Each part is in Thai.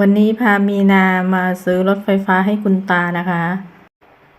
วันนี้พามีนามาซื้อรถไฟฟ้าให้คุณตานะคะ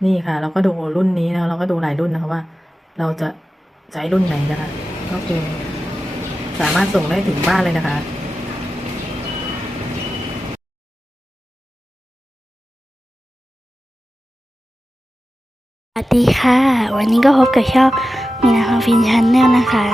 นี่ค่ะ เราก็ดูรุ่นนี้นะเราก็ดูหลายรุ่นนะคะว่า เราจะใช้รุ่นไหนนะคะ ก็คือสามารถส่งได้ถึงบ้านเลยนะคะ สวัสดีค่ะ วันนี้ก็พบกับช่องมีนาคอฟินชันแนลนะคะ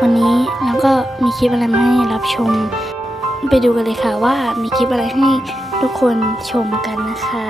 วันนี้เราก็มีคลิปอะไรมาให้รับชม ไปดูกันเลยค่ะว่ามีคลิปอะไรให้ทุกคนชมกันนะคะ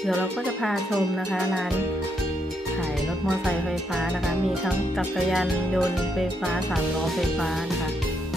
เดี๋ยวเราก็จะพาชมนะคะร้านขายรถมอเตอร์ไซค์ไฟฟ้านะคะ มีทั้งจักรยานยนต์ไฟฟ้าสามล้อไฟฟ้านะคะ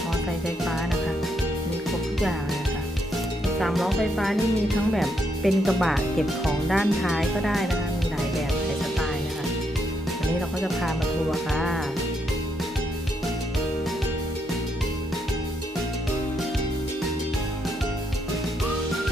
มอเตอร์ไซค์ไฟฟ้านะคะ มีครบทุกอย่างเลยนะคะสามล้อไฟฟ้านี่มีทั้งแบบเป็นกระบะเก็บของด้านท้ายก็ได้นะคะ นี้เราก็จะพามาทัวร์ค่ะ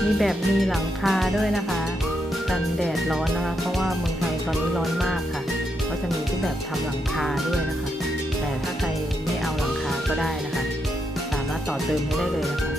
มีแบบมีหลังคาด้วยนะคะ กันแดดร้อนนะคะ เพราะว่าเมืองไทยตอนนี้ร้อนมากค่ะ ก็จะมีที่แบบทำหลังคาด้วยนะคะ แต่ถ้าใครไม่เอาหลังคาก็ได้นะคะ สามารถต่อเติมให้ได้เลยนะคะ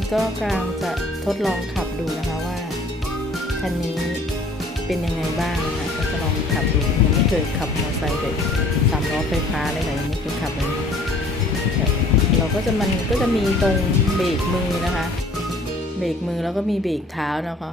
นนี้ก็กำลังจะทดลองขับดูนะคะว่าคันนี้เป็นยังไงบ้างนะคะก็จะลองขับดูยังไม่เคยขับมอเตอร์ไซค์แบบสามล้อไฟฟ้าเลยค่ะยังไม่เคยขับเลยค่ะเราก็จะมันก็จะมีตรงเบรกมือนะคะ เบรกมือแล้วก็มีเบรกเท้านะคะ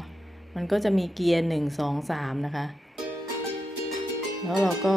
มันก็จะมีเกียร์หนึ่งสองสามนะคะ แล้วเราก็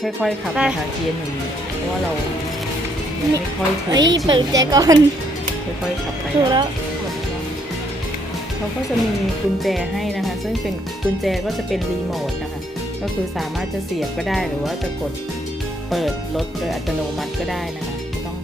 ค่อยๆขับนะคะเกียร์หนึ่งเพราะว่าเรายังไม่ค่อยเคยเฮ้ยชินเปิดใจก่อน ค่อยๆขับไปถูกแล้วเขาก็จะมีกุญแจให้นะคะ ซึ่งเป็นกุญแจก็จะเป็นรีโมทนะคะ ก็คือสามารถจะเสียบก็ได้หรือว่าจะกดเปิดรถโดยอัตโนมัติก็ได้นะคะไม่ต้อง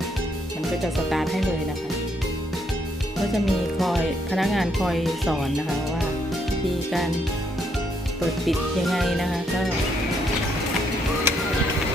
มันก็จะสตาร์ทให้เลยนะคะ ก็จะมีคอยพนักงานคอยสอนนะคะว่าวิธีการเปิดปิดยังไงนะคะก็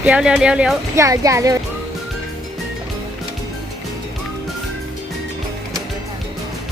เลี้ยวเลี้ยวเลี้ยวเลี้ยวอย่าอย่าเร็ว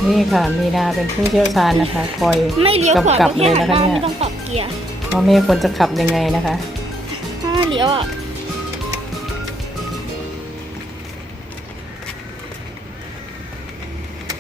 นี่ค่ะ มีนาเป็นผู้เชี่ยวชาญนะคะ คอยไม่เลี้ยวขวากำกับก็แค่เลยหันนะคะหน้าเนี่ยไม่ต้องปรับเกียร์ว่าแม่ควรจะขับยังไงนะคะ ถ้าเลี้ยวอะ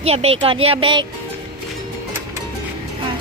อย่าเบรกก่อนอย่าเบรกอะ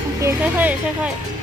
โอเคค่อยๆค่อยๆ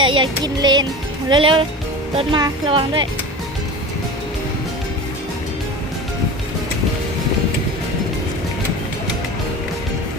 อย่าอย่ากินเลน เร็วๆรถมาระวังด้วย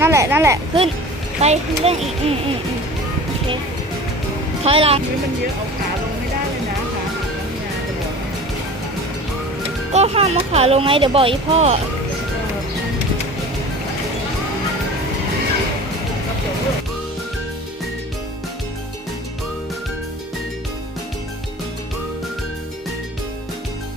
นั่นแหละ นั่นแหละ ขึ้น ไปเร่งอีก อืมอืมอืมโอเคถอยหลัง นี่มันเยอะเอาขาลงไม่ได้เลยนะขาหักแล้วมีนาจะบอกให้ ก็ห้ามมาขาลงไง เดี๋ยวบอกอีพ่อ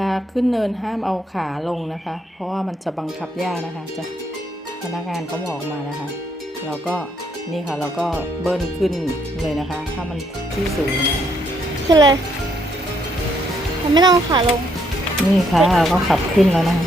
ลาขึ้นเนินห้ามเอาขาลงนะคะ เพราะว่ามันจะบังคับยากนะคะจะพนักงานเขาบอกมานะคะ เราก็นี่ค่ะเราก็เบิ้ลขึ้นเลยนะคะ ถ้ามันที่สูงนะคะขึ้นเลยมันไม่ต้องเอาขาลง นี่ค่ะเราก็ขับขึ้นแล้วนะคะ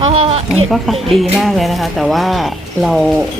พอพอพอหมัยุนดก็ขับดีมากเลยนะคะ แต่ว่าเรา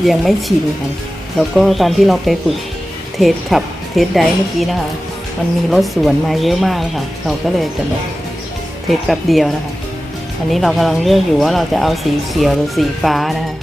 ยังไม่ชินกันแล้วก็ตอนที่เราไปฝึกเทสขับเทสไดฟ์เมื่อกี้นะคะ มันมีรถสวนมาเยอะมากเลยค่ะ เราก็เลยจะแบบ เทสแป๊บเดียวนะคะ อันนี้เรากำลังเลือกอยู่ว่าเราจะเอาสีเขียวหรือสีฟ้านะคะ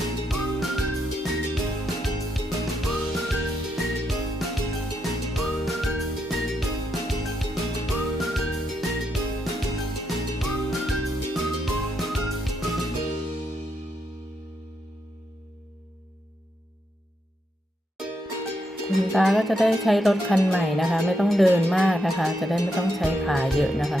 คุณตาก็จะได้ใช้รถคันใหม่นะคะ ไม่ต้องเดินมากนะคะ จะได้ไม่ต้องใช้ขาเยอะนะคะ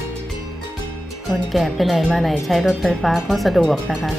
คนแก่ไปไหนมาไหนใช้รถไฟฟ้าก็สะดวกนะคะ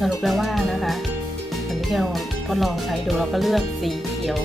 สรุปแล้วว่านะคะวันที่เราทดลองใช้ดูเราก็เลือกสีเขียว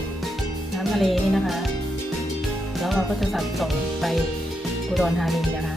น้ำทะเลนี่นะคะ แล้วเราก็จะสั่งส่งไปอุดรธานีนะคะ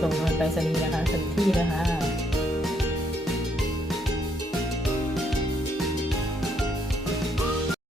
ส่งโดยไปรษณีย์นะคะถึงที่นะคะ